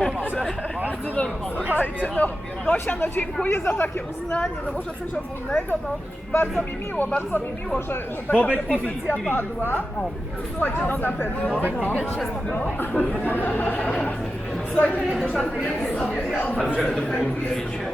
kurczę. Słuchajcie, no Gosia, no dziękuję za takie uznanie, no może coś ogólnego, no bardzo mi miło, bardzo mi miło, że, że taka Bobek TV, propozycja TV. padła. Słuchajcie, no na pewno. Słuchajcie, no to szanujemy sobie, ja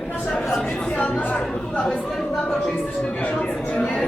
Nasza tradycja, nasza kultura, bez względu na to, czy jesteśmy wierzący, czy nie,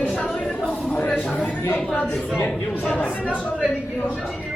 y, szanujmy tą kulturę, szanujmy tą tradycję, szanujmy naszą religię, życie nie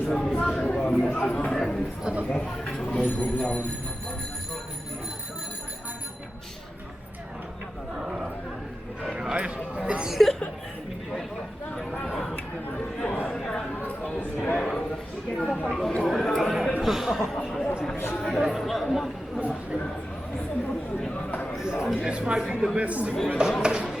This might be the best cigarette.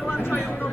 Dołączają do.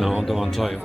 No, dołączają.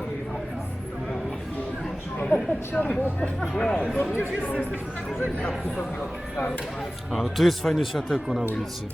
A tu jest fajne światełko na ulicy.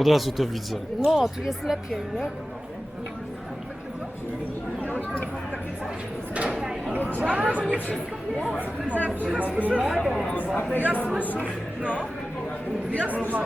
Od razu to widzę. No, tu jest lepiej, nie? Bo nie wszystko Ja słyszę, ja słyszę, no. Ja słyszę.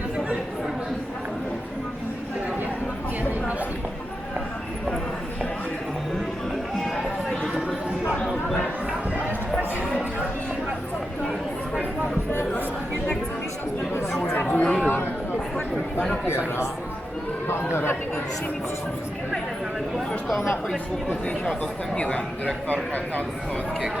Zresztą na Facebooku zdjęcia udostępniłem dyrektorka Teatru Sołeckiego.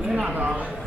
Ustawy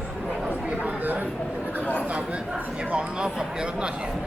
nie wolno popierać nazizmu.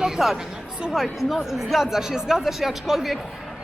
No tak, słuchaj, no zgadza się, zgadza się, aczkolwiek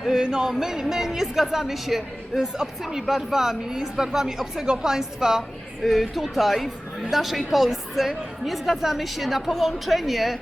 y, no, my, my nie zgadzamy się y, z obcymi barwami, z barwami obcego państwa y, tutaj, w naszej Polsce. Nie zgadzamy się na połączenie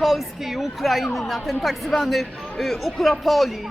Polski i Ukrainy, na ten tak zwany ukropolin,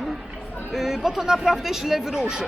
bo to naprawdę źle wróży.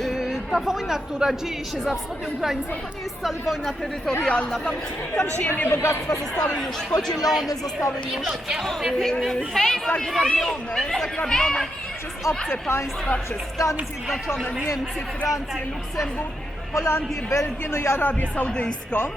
Y, ta wojna, która dzieje się za wschodnią granicą, to nie jest wcale wojna terytorialna. Tam, tam ziemie, bogactwa zostały już podzielone, zostały już y, zagrabione, zagrabione przez obce państwa, przez Stany Zjednoczone, Niemcy, Francję, Luksemburg, Holandię, Belgię, no i Arabię Saudyjską.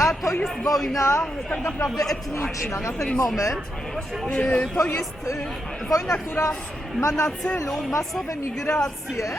A to jest wojna tak naprawdę etniczna na ten moment. Y, To jest y, wojna, która ma na celu masowe migracje.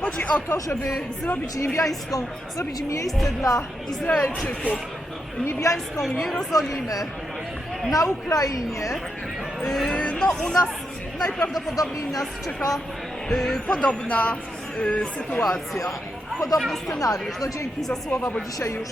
Chodzi o to, żeby zrobić niebiańską, zrobić miejsce dla Izraelczyków, niebiańską Jerozolimę na Ukrainie. Y, No u nas najprawdopodobniej nas czeka podobna sytuacja, podobny scenariusz. No dzięki za słowa, bo dzisiaj już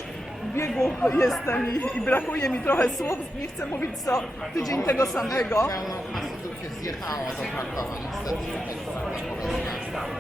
biegu jestem i, i brakuje mi trochę słów. Nie chcę mówić co tydzień tego samego. Konstytucję zjechało do Krakowa niestety.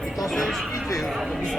I to, że już idzie już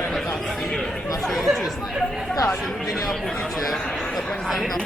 naszej ojczyzny. Tak. Się ludzie nie obudzicie, to będzie nam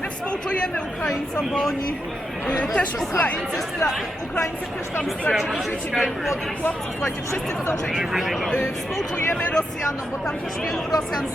My współczujemy Ukraińcom, bo oni y, też Ukraińcy, stra, Ukraińcy też tam stracili życie, wielu młodych chłopców, słuchajcie, wszyscy chcą żyć. Y, współczujemy Rosjanom, bo tam też wielu Rosjan z,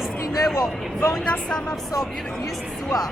zginęło. Wojna sama w sobie jest zła.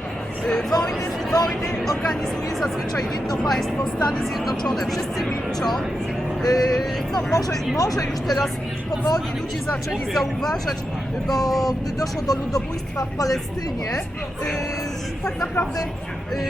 Y, wojny, wojny organizuje zazwyczaj jedno państwo, Stany Zjednoczone. Wszyscy milczą. Y, No może, może już teraz powoli ludzie zaczęli zauważać, bo gdy doszło do ludobójstwa w Palestynie, y, tak naprawdę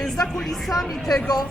y, za kulisami tego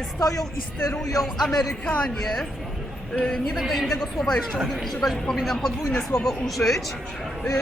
y, stoją i sterują Amerykanie. Y, Nie będę innego słowa jeszcze używać, bo powinnam podwójne słowo użyć.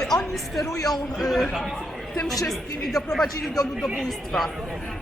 Y, Oni sterują y, tym wszystkim i doprowadzili do ludobójstwa.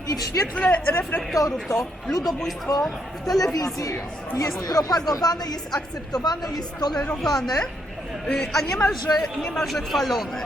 I w świetle reflektorów to ludobójstwo w telewizji jest propagowane, jest akceptowane, jest tolerowane, a niemalże, niemalże chwalone.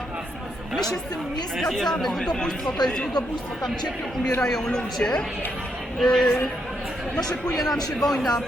My się z tym nie zgadzamy. Ludobójstwo to jest ludobójstwo, tam cierpią, umierają ludzie. No szykuje nam się wojna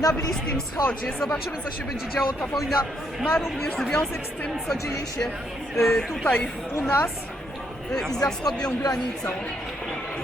na Bliskim Wschodzie. Zobaczymy, co się będzie działo. Ta wojna ma również związek z tym, co dzieje się y, tutaj u nas y, i za wschodnią granicą.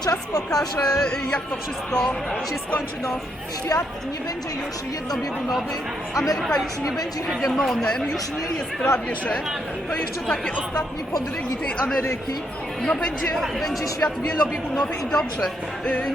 Czas pokaże, y, jak to wszystko się skończy. No, świat nie będzie już jednobiegunowy, Ameryka już nie będzie hegemonem, już nie jest prawie, że. To jeszcze takie ostatnie podrygi tej Ameryki. No będzie, będzie świat wielobiegunowy i dobrze.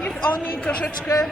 Niech oni troszeczkę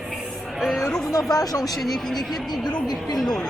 równoważą się, niech, niech jedni drugich pilnują.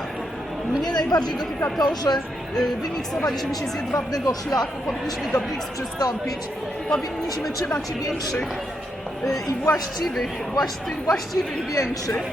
Mnie najbardziej dotyka to, że y, wymiksowaliśmy się z jedwabnego szlaku, powinniśmy do BRICS przystąpić, powinniśmy trzymać się większych y, i właściwych, właś, tych właściwych większych.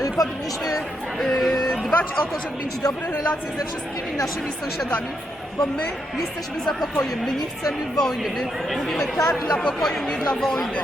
Y, Powinniśmy y, dbać o to, żeby mieć dobre relacje ze wszystkimi naszymi sąsiadami, bo my jesteśmy za pokojem, my nie chcemy wojny, my mówimy tak dla pokoju, nie dla wojny.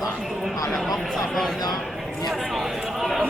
Tak, ale obca wojna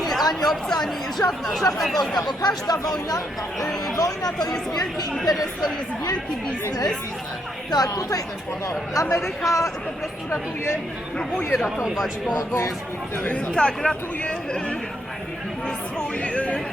nie ani obca, ani żadna, żadna wojna, bo każda wojna, y, wojna to jest wielki interes, to jest wielki biznes. Tak, tutaj Ameryka po prostu ratuje, próbuje ratować, bo, bo y, tak, ratuje y, swój... Y,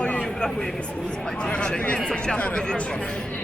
Ojej, brakuje mi słów, słuchajcie, dzisiaj nie wiem, co chciałam powiedzieć,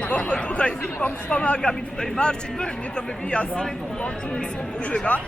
bo tutaj mi pom- pomaga mi tutaj Marcin, który mnie to wybija z rytmu, bo on innych słów używa,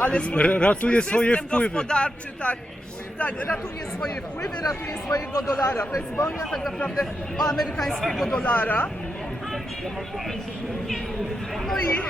ale swój, ratuje swój swoje wpływy. gospodarczy, tak, tak, ratuje swoje wpływy, ratuje swojego dolara. To jest wojna tak naprawdę o amerykańskiego dolara. No i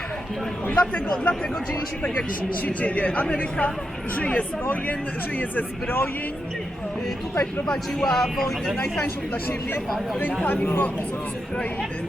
dlatego, dlatego dzieje się tak, jak się się dzieje. Ameryka żyje z wojen, żyje ze zbrojeń. Y, Tutaj prowadziła wojnę najtańszą dla siebie rękami chłopców z Ukrainy.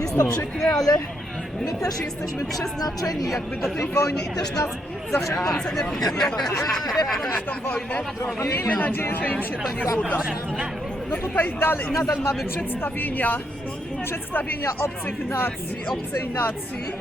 Jest to przykre, ale my też jesteśmy przeznaczeni jakby do tej wojny i też nas za wszelką cenę próbują wepchnąć tą wojnę. Miejmy nadzieję, że im się to nie uda. No tutaj dalej, nadal mamy przedstawienia, przedstawienia obcych nacji, obcej nacji.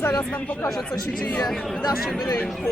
Zaraz Wam pokażę, co się dzieje w naszym rynku.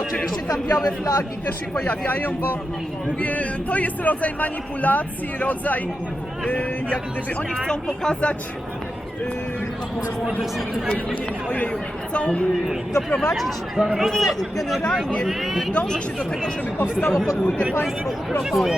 Oczywiście tam białe flagi też się pojawiają, bo mówię, to jest rodzaj manipulacji, rodzaj, y, jak gdyby oni chcą pokazać Yy, ojeju, chcą doprowadzić proces generalnie dąży się do tego, żeby powstało podwójne państwo uproszczone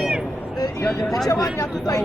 i te działania tutaj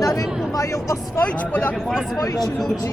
na rynku mają oswoić Polaków, oswoić ludzi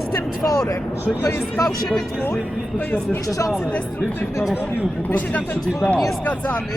z tym tworem. To jest fałszywy twór, to jest niszczący, destruktywny twór. My się na ten twór nie zgadzamy.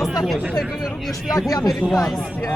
Ostatnio tutaj były również flagi amerykańskie.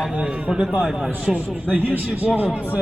Pamiętajmy, że najgorszy wrog to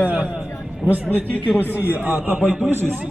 не тільки Росія, а та байдужість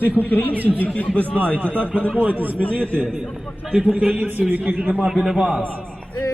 тих українців, яких ви знаєте. Так ви не можете змінити тих українців, яких нема біля вас.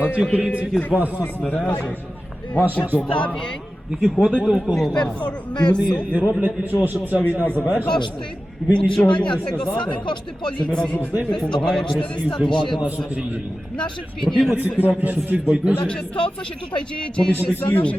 А ті українці, які з вас в соцмережах, в ваших домах, які ходять довкола нас, і вони не роблять нічого, щоб ця війна завершилася, і ви нічого не сказали, це ми разом з ними допомагаємо Росії вбивати нашу країну. Робімо ці кроки, щоб цих байдужих помічників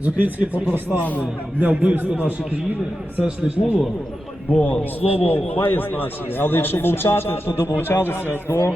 з українськими паперстами для вбивства нашої країни все ж не було, бо слово має значення, але якщо мовчати, то домовчалися до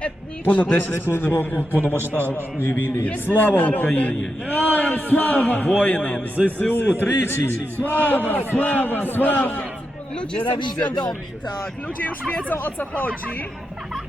Etniczne. понад 10,5 років повномасштабної війни. Слава Україні! Воїнам ЗСУ тричі! Ludzie są świadomi, tak. Ludzie już wiedzą o co chodzi.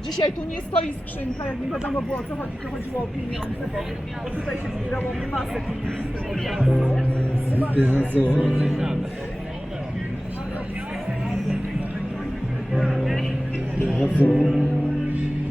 Dzisiaj tu nie stoi skrzynka, jak nie wiadomo było o co chodzi, to chodziło o pieniądze, bo, bo tutaj się zbierało masę pieniędzy.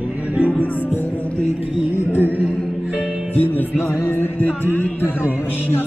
Вона любить збирати квіти, він не знає, де діти гроші,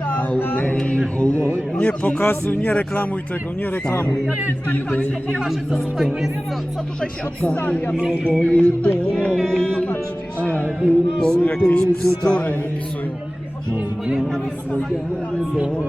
а у неї голодні Nie pokazuj, nie reklamuj tego, nie reklamuj. Ja wiem, zanim Państwu pokażę, co tutaj jest, co, co tutaj się odstawia. bo- нової долі, Zobaczcie się. а він Są jakieś полетить bzdury туди, psują. у нього своя любов,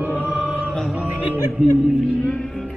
Agi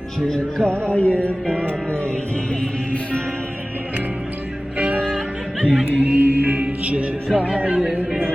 czekaje na mnie czekaje na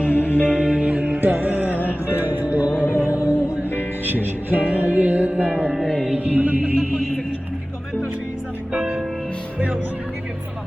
mnie tak dawno czekaje na mnie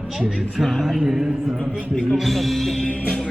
Czekaje na mnie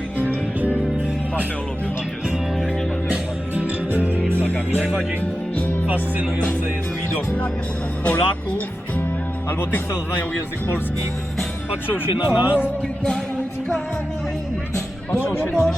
Najbardziej fascynujący jest widok Polaków albo tych, co znają język polski. Patrzą się na nas, patrzą się na nas.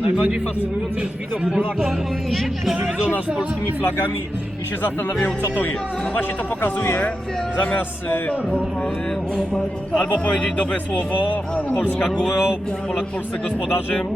Najbardziej fascynujący jest widok Polaków, którzy widzą nas z polskimi flagami i się zastanawiają, co to jest. No właśnie to pokazuje, zamiast y, y, albo powiedzieć dobre słowo, Polska górą, Polak Polsce gospodarzem,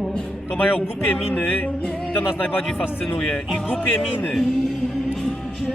to mają głupie miny i to nas najbardziej fascynuje. I głupie miny.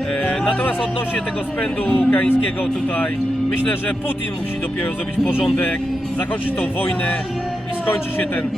E, Natomiast odnośnie tego spędu ukraińskiego tutaj, myślę, że Putin musi dopiero zrobić porządek, zakończyć tą wojnę i skończy się ten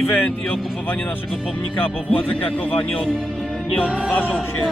event i okupowanie naszego pomnika, bo władze Krakowa nie, od, nie odważą się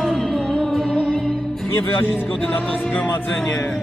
nie wyrazić zgody na to zgromadzenie,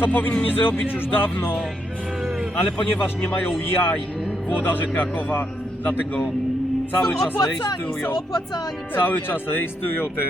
co powinni zrobić już dawno, ale ponieważ nie mają jaj włodarze Krakowa, dlatego cały są czas opłacani, rejestrują są opłacani cały czas rejestrują te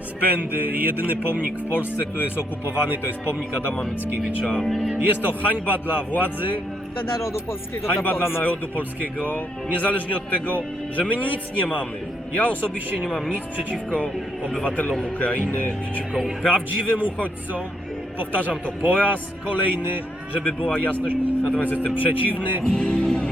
spędy. Jedyny pomnik w Polsce, który jest okupowany, to jest pomnik Adama Mickiewicza. Jest to hańba dla władzy, Dla narodu polskiego, hańba dla dla Polski. narodu polskiego, niezależnie od tego, że my nic nie mamy. Ja osobiście nie mam nic przeciwko obywatelom Ukrainy, przeciwko prawdziwym uchodźcom. Powtarzam to po raz kolejny, żeby była jasność. Natomiast jestem przeciwny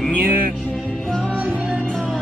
nie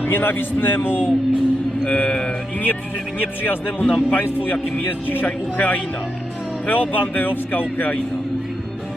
nienawistnemu e, i nieprzy, nieprzyjaznemu nam państwu, jakim jest dzisiaj Ukraina. Pro-banderowska Ukraina,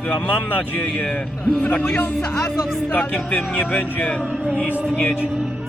która mam nadzieję w takim, w takim tym nie będzie istnieć,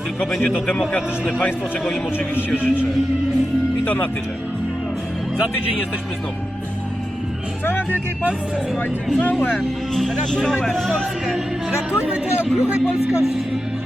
tylko będzie to demokratyczne państwo, czego im oczywiście życzę. I to na tyle. Za tydzień jesteśmy znowu. Czołem Wielkiej Polsce, słuchajcie, czołem. Ratujmy tę Polskę. Ratujmy tę okruchej polskości.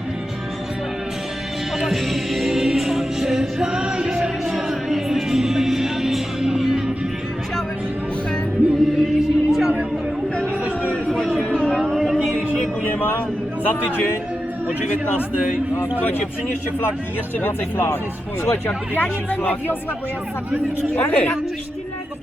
Za tydzień o 19. Słuchajcie, przynieście flagi, jeszcze więcej flag. Słuchajcie, jak będzie Ja nie 10 będę flag, wiozła, bo ja zabiję. Okej.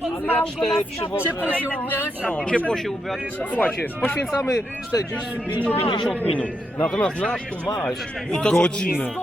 Ale ja cztery przywożę. Ciepło się ubrać. No, ciepło się ubrać. Słuchajcie, poświęcamy 45-50 minut. Natomiast nasz tu marsz i to, co Godzinę.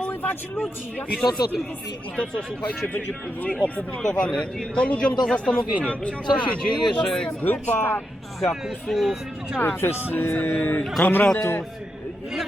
Ludzi. Ja I to, co, i, I to, co słuchajcie, będzie opublikowane, to ludziom da zastanowienie. Co się dzieje, że grupa krakusów e, przez yy, Kamratów.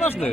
Nieważne,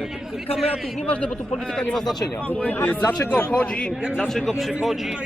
kamratów, nieważne, bo tu polityka nie ma znaczenia. E, Dlaczego chodzi, dlaczego przychodzi,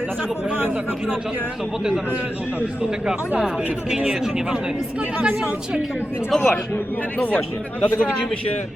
e, dlaczego poświęca godzinę czasu w sobotę zamiast siedzą na dyskotekach, czy w kinie, czy nieważne. Dyskoteka nie ucieknie. No właśnie, no właśnie. Dlatego widzimy się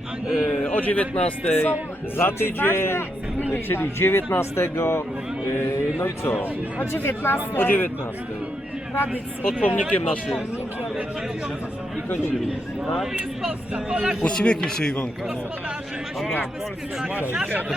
e, o 19 za tydzień, czyli 19. e, No i co? O 19. O 19. Pod pomnikiem naszym. I kończymy. Tak? Uśmiechnij się Iwonka. No.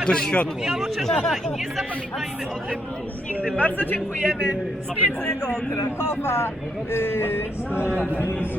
Do światła. Biało-czerwona i nie zapominajmy o tym nigdy. Bardzo dziękujemy z pięknego Krakowa.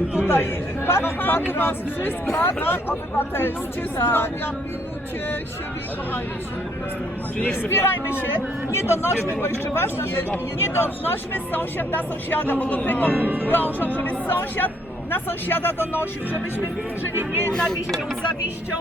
Yy, tutaj Pan, Pan Was wszystkich, Pan obywatelski. zdrowia, pilnujcie siebie i kochajcie się. Wspierajmy się, nie donośmy, bo jeszcze ważna rzecz, nie donośmy sąsiad na sąsiada, bo do tego dążą, żeby sąsiad na sąsiada donosił, żebyśmy żyli nienawiścią, zawiścią,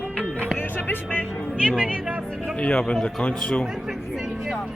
żebyśmy nie no. byli razem. No I ja będę kończył.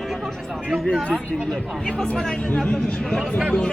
Nie korzystują na- Nie pozwalajmy na to, żeśmy no, tego zrobili.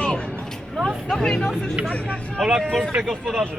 No, dobrej nocy, zapraszamy. Polak, polskie gospodarze.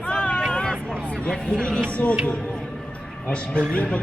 Jak mówili słowy, aż po